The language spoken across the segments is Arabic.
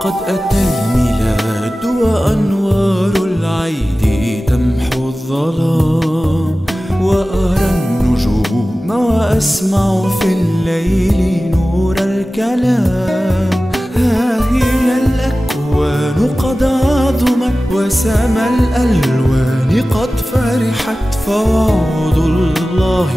قد أتى الميلاد وأنوار العيد تمحو الظلام وأرى النجوم وأسمع في الليل نور الكلام. ها هي الأكوان قد عظمت وسما الألوان قد فرحت فوعود الله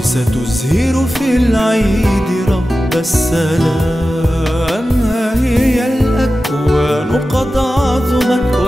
ستزهر في العيد رب السلام.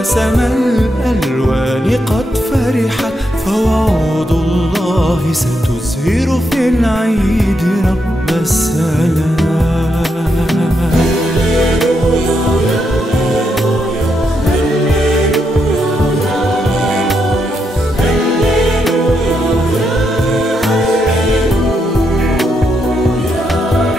وسما الألوان قد فرحت فوعود الله ستزهر في العيد رب السلام.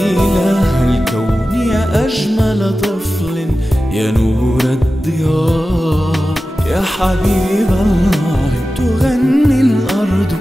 إله الكون يا أجمل طفل يا نور الضياء يا حبيب الله تغني الأرض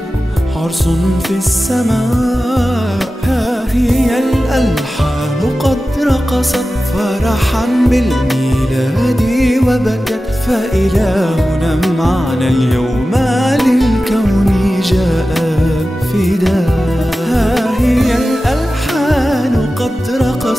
عرس في السماء. ها هي الألحان قد رقصت فرحا بالميلاد وبكت فإلهنا معنا اليوم.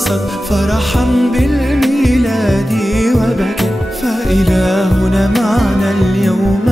الأسد فرحا بالميلاد وبكى. فإلهنا معنا اليوم